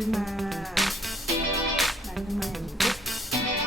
ขึ้นมาดันขึ้นมาอย่างนี้ปุ๊บ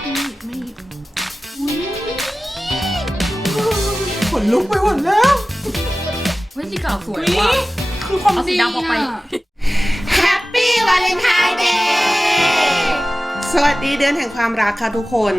ไม่หยิบไม่หยิบขนลุกไปหมดแล้วเฮ้ยสีขาวสวยนี่ว่ะคือความเอาสีดีดำออกไปะ Happy Valentine Day สวัสดีเดือนแห่งความรักค่ะทุกคน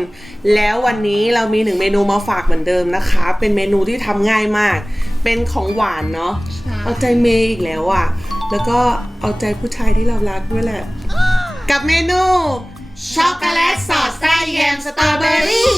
แล้ววันนี้เรามีหนึ่งเมนูมาฝากเหมือนเดิมนะคะ เป็นเมนูที่ทำง่ายมาก เป็นของหวานเนาะ เอาใจเมย์อีกแล้วอะ่ะ แล้วก็เอาใจผู้ชายที่เรารักด้วยแหละ กับเมนูช็อกโกแลตสอดไส้แยมสตรอเบอรี่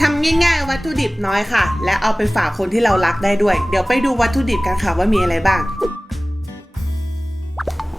ทำง่ายๆวัตถุดิบน้อยค่ะ และเอาไปฝากคนที่เรารักได้ด้วย เดี๋ยวไปดูวัตถุดิบกันค่ะว่ามีอะไรบ้าง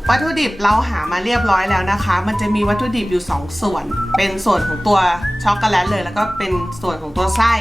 วัตถุดิบเราหามาเรียบร้อยแล้วนะคะ มันจะมีวัตถุดิบอยู่ 2 ส่วน เป็นส่วนของตัวช็อกโกแลตเลย แล้วก็เป็นส่วนของตัวไส้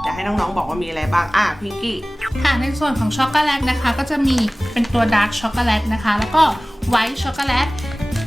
เดี๋ยวให้น้องๆบอกว่ามีอะไรบ้างอะพิงกี้ ค่ะในส่วนของช็อกโกแลตนะคะ ก็จะมีเป็นตัวดาร์กช็อกโกแลตนะคะ แล้วก็ไวท์ช็อกโกแลต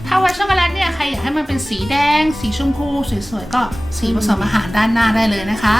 ถ้าไวท์ช็อกโกแลตเนี่ยใครอยากให้มันเป็นสีแดง สีชมพูสวยๆก็สีผสมอาหารด้านหน้าได้เลยนะคะ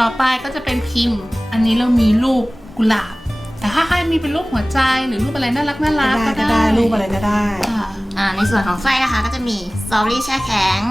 ต่อไปก็จะเป็นพิมพ์ อันนี้เรามีรูปกุหลาบ แต่ถ้าใครมีเป็นรูปหัวใจหรือรูปอะไรน่ารักน่ารักก็ก็ได้ได้รูปอะไรก็ได้ค่ะ อ่าในส่วนของไส้นะคะก็จะมีสตรอเบอรี่แช่แข็ง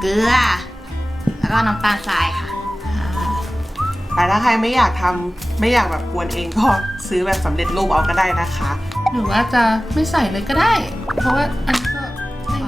เกลือ แล้วก็น้ำตาลทรายค่ะ แต่ถ้าใครไม่อยากทำไม่อยากแบบกวนเองก็ซื้อแบบสำเร็จรูปเอาก็ได้นะคะ หรือว่าจะไม่ใส่เลยก็ได้ เพราะว่าอันนี้ก็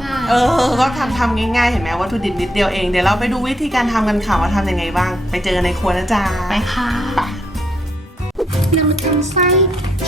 ง่ายๆเออ ก็ทำทำง่ายๆ เห็นไหมวัตถุดิบนิดเดียวเอง เดี๋ยวเราไปดูวิธีการทำกันค่ะว่าทำยังไงบ้าง ไปเจอกันในครัวนะจ๊ะ ไปค่ะไปเรามาทำไส้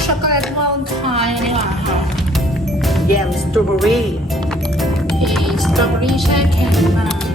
ช็อกโกแลตวาเลนไทน์ดีกว่าค่ะแยมสตรอเบอรี่เอสตรอเบอรี่แช่แข็งไม้ Love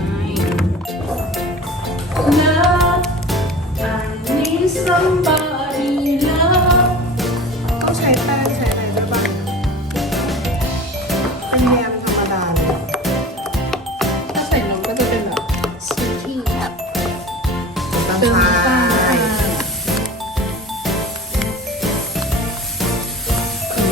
somebody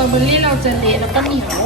ตรอเบอรี่เราจะเละแล้วก็เหนียว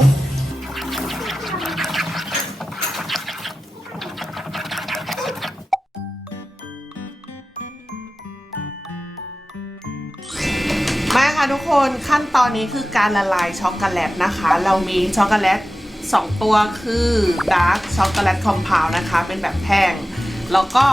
มาค่ะทุกคนขั้นตอนนี้คือการละลายช็อกโกแลตนะคะ เรามีช็อกโกแลต 2 ตัวคือดาร์กช็อกโกแลตคอมเพลนะคะ เป็นแบบแท่งแล้วก็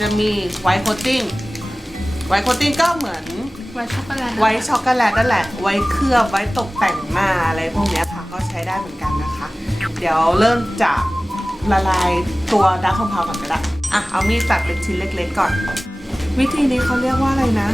จะมีไวท์โคตติ้งไวท์โคตติ้งก็เหมือน ไวท์ช็อกโกแลตไว้ช็อกโกแลตนั่นแหละ ไว้เคลือบไว้ตกแต่งหน้าอะไรพวกเนี้ยค่ะก็ใช้ได้เหมือนกันนะคะ เดี๋ยวเริ่มจากละลายตัวดาร์คคอมเพลก่อนก็ได้อะเอามีดตัดเป็นชิ้นเล็ก ๆ ก่อน วิธีนี้เขาเรียกว่าอะไรนะ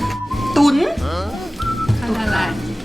ตุนขั้นอะไร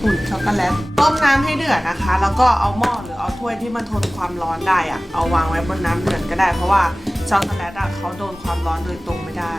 อุ่นช็อกโกแลตต้มน้ำให้เดือดนะคะ แล้วก็เอาหม้อหรือเอาถ้วยที่มันทนความร้อนได้อะเอาวางไว้บนน้ำเดือดก็ได้ เพราะว่าช็อกโกแลตอะเขาโดนความร้อนโดยตรงไม่ได้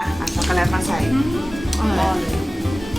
อะเอาช็อกโกแลตมาใส่หม้อเลย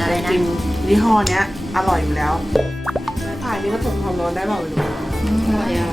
อะไรนะ กินยี่ห้อเนี้ย อร่อยอยู่แล้วพายนี้ก็ทนความร้อนได้เปล่าไม่รู้อร่อยอะ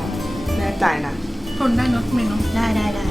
แน่ใจนะทนได้เนอะเมนูได้ได้ได้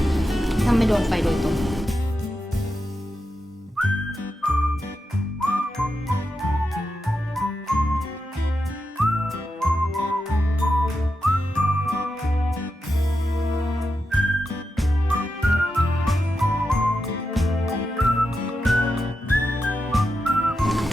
ถ้าไม่โดนไฟโดยตรง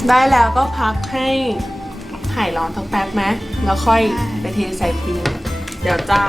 ได้แล้วก็พักให้หายร้อนสักแป๊บไหมแล้วค่อยไปเทใส่พิมพ์เดี๋ยวจะ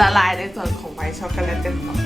ละลายในส่วนของไวท์ช็อกโกแลตกันก่อน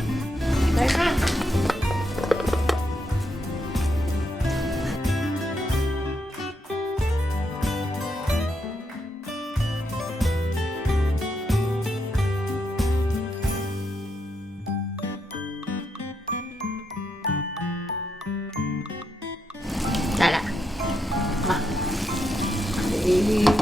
ได้ค่ะ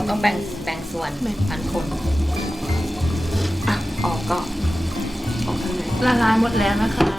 ต้องแบ่งแบ่งส่วนพันคนอะออกก็ออกข้างในละลายหมดแล้วนะคะ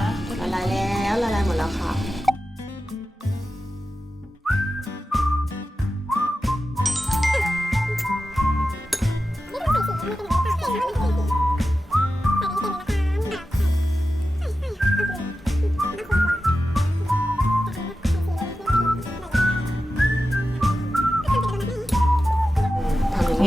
ละลายแล้วละลายหมดแล้วค่ะ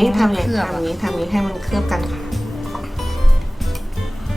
นี่ทำอย่างเคลือบทำอย่างนี้ทำอย่างนี้ให้มันเคลือบกันค่ะ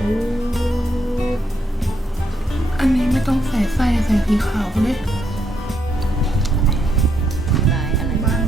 อืมอันนี้ไม่ต้องใส่ไส้ใส่สีขาวเลยได้อะไรบ้าน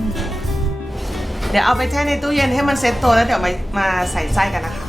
เดี๋ยวเอาไปแช่ในตู้เย็นให้มันเซ็ตตัวแล้วเดี๋ยวมามาใส่ไส้กันนะคะ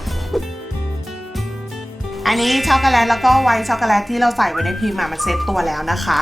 อันนี้ช็อกโกแลตแล้วก็ไวท์ช็อกโกแลตที่เราใส่ไว้ในพิมพ์อะมันเซ็ตตัวแล้วนะคะ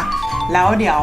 แล้วเดี๋ยว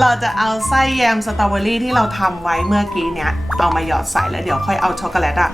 เราจะเอาไส้แยมสตรอเบอรี่ที่เราทำไว้เมื่อกี้เนี้ยเอามาหยอดใส่แล้วเดี๋ยวค่อยเอาช็อกโกแลตอะ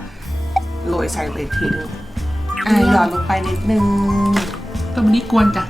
โรยใส่เลยทีนึงอะหยอดลงไปนิดนึงตัวนี้กวนจ้ะ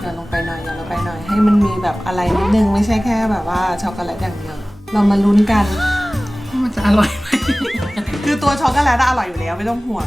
หยอดลงไปหน่อยหยอดลงไปหน่อย ให้มันมีแบบอะไรนิดนึงไม่ใช่แค่แบบว่าช็อกโกแลตอย่างเดียว เรามาลุ้นกันว่ามันจะอร่อยไหมคือตัวช็อกโกแลตอะอร่อยอยู่แล้วไม่ต้องห่วง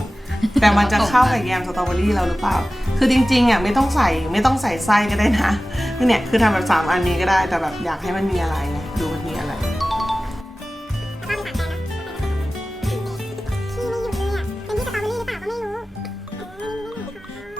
แต่มันจะเข้ากับแยมสตรอเบอรี่เราหรือเปล่า คือจริงๆอะไม่ต้องใส่ไม่ต้องใส่ไส้ก็ได้นะคือเนี่ยคือทำแบบสามอันนี้ก็ได้แต่แบบอยากให้มันมีอะไรไงดูมันมีอะไรที่ไม่หยุดเลยอะเป็นที่สตรอเบอรี่หรือเปล่าก็ไม่รู้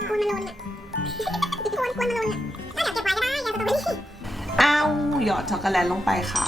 กวนมาลนอะกวนกวนมาลนอะก็เดี๋ยวเก็บไว้ก็ได้ยาสตรอเบอรี่อ้าวหยอดช็อกโกแลตลงไปค่ะ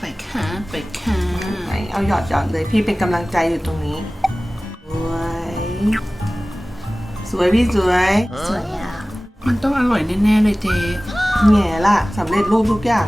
ไปค่ะไปค่ะไหนเอาหยอดหยอดเลยพี่เป็นกำลังใจอยู่ตรงนี้สวย สวยพี่สวย สวยอะ มันต้องอร่อยแน่ ๆ เลยเจแง่ล่ะสำเร็จรูปทุกอย่าง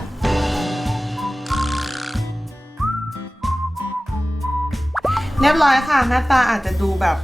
เรียบร้อยค่ะ หน้าตาอาจจะดูแบบ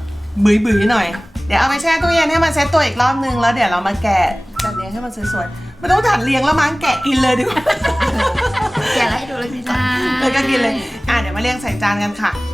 บุ๋ยบุ๋ยๆหน่อย เดี๋ยวเอาไปแช่ตู้เย็นให้มันเซ็ตตัวอีกรอบนึง แล้วเดี๋ยวเรามาแกะจัดเรียงให้มันสวยๆไม่ต้องจัดเรียงแล้วมั้งแกะกินเลยดีกว่า แกะแล้วให้ดูเลยพี่จ้าเลยก็กินเลย อะเดี๋ยวมาเรียงใส่จานกันค่ะไป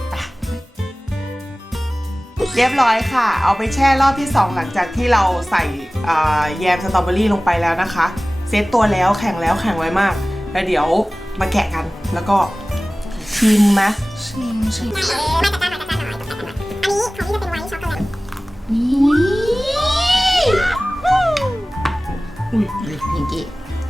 เรียบร้อยค่ะ เอาไปแช่รอบที่ 2 หลังจากที่เราใส่แยมสตรอเบอรี่ลงไปแล้วนะคะ เซตตัวแล้วแข็งแล้วแข็งไว้มาก แล้วเดี๋ยวมาแกะกันแล้วก็ชิมไหมชิมชิมมาจัดจานหน่อยจัดจานหน่อยจัดจานหน่อยอันนี้ของพี่จะเป็นไวท์ช็อกโกแลตอุ้ยพิงกี้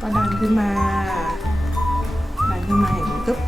ก็ดันขึ้นมา ดันขึ้นมาอย่างนี้ปึ๊บ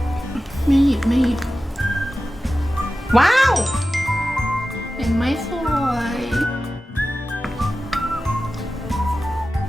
ไม่หยิบไม่หยิบ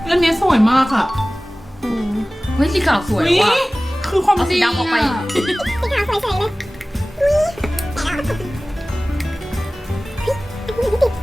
เรื่องนี้สวยมากอะเฮ้ยสีขาวสวยอุ๊ว่ะ คือความเอาสีดีดำออกไปะสีขาวสวยเฉยเลยอุ้ยแต่เราเฮ้ยอันนี้ไม่ติด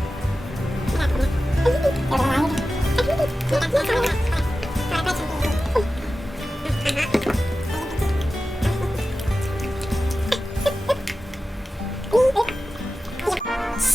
กระดาษนี้อันนี้ติดเดี๋ยวเราล้างอันนี้ติดมีการที่เขาเนี่ยเขา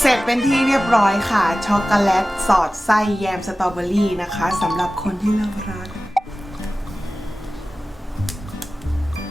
ร็จเป็นที่เรียบร้อยค่ะ ช็อกโกแลตสอดไส้แยมสตรอเบอรี่นะคะสำหรับคนที่เรารัก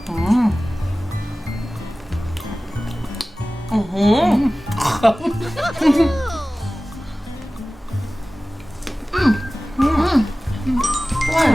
อืมอือหืออืม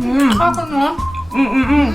อืมเข้ากันเนาะอืมอืมอืม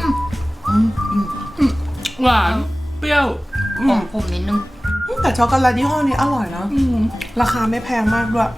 หวาน เปรี้ยว อืผมมผมนิดนึงแต่ช็อกโกแลตยี่ห้อนี้อร่อยเนาะอืมราคาไม่แพงมากด้วย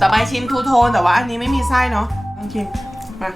ต่อไปชิมทูโทนแต่ว่าอันนี้ไม่มีไส้เนาะลองชิมมา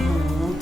อืม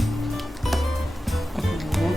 อืม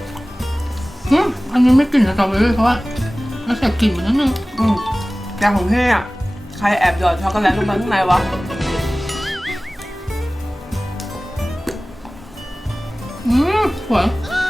อืมอันนี้ไม่กลิ่นสตรอเบอรี่เพราะว่าเราใส่กลิ่นมันนิดนึงอืมแต่ของพี่อะ ใครแอบหยอดช็อกโกแลตลงไปข้างในวะ อืมสวยใคร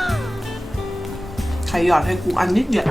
หยอดให้กูอันนิดเดียว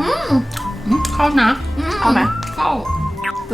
อืมเข้านะเอาไหมเข้า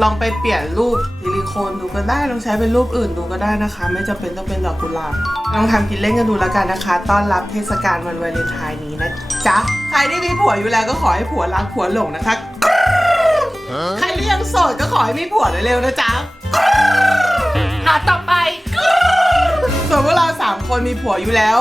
ลองไปเปลี่ยนรูปซิลิโคนดูก็ได้ ลองใช้เป็นรูปอื่นดูก็ได้นะคะ ไม่จำเป็นต้องเป็นดอกกุหลาบ ลองทำกินเล่นกันดูแล้วกันนะคะ ต้อนรับเทศกาลวันวาเลนไทน์นี้นะจ๊ะ ใครที่มีผัวอยู่แล้วก็ขอให้ผัวรักผัวหลงนะคะ ใครที่ยังโสดก็ขอให้มีผัวเร็วๆนะจ๊ะหาต่อไปส่วนพวกเราสามคนมีผัวอยู่แล้ว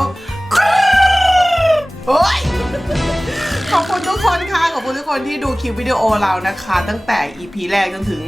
โอ้ยขอบคุณทุกคนค่ะ ขอบคุณทุกคนที่ดูคลิปวิดีโอเรานะคะ ตั้งแต่ EP แรกจนถึง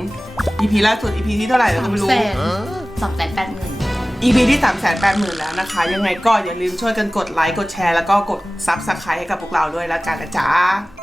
EP ล่าสุด EP ที่เท่าไหร่เราก็ไม่รู้สามแสนสองแสนแปดหมื่น EP ที่ 3 8 0 0 0 0 แล้วนะคะ ยังไงก็อย่าลืมช่วยกันกดไลค์ กดแชร์ แล้วก็กด Subscribe ให้กับพวกเราด้วยแล้วกันนะจ๊ะ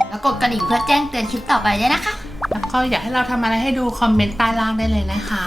แล้วกดกระดิ่งเพื่อแจ้งเตือนคลิปต่อไปด้วยนะคะ แล้วก็อยากให้เราทำอะไรให้ดูคอมเมนต์ใต้ล่างได้เลยนะคะ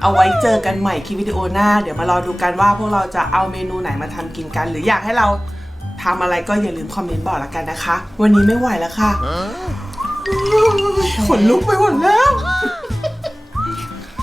เอาไว้เจอกันใหม่คลิปวิดีโอหน้า เดี๋ยวมารอดูกันว่าพวกเราจะเอาเมนูไหนมาทำกินกัน หรืออยากให้เราทำอะไรก็อย่าลืมคอมเมนต์บอกแล้วกันนะคะ วันนี้ไม่ไหวแล้วค่ะขนลุกไปหมดแล้ว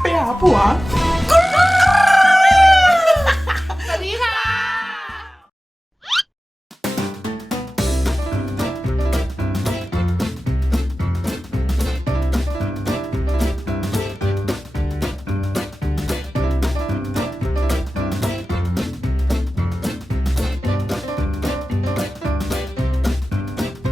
ไปหาผัวไ